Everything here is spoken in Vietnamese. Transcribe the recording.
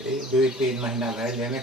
এই দুই তিন महीना भए जेमे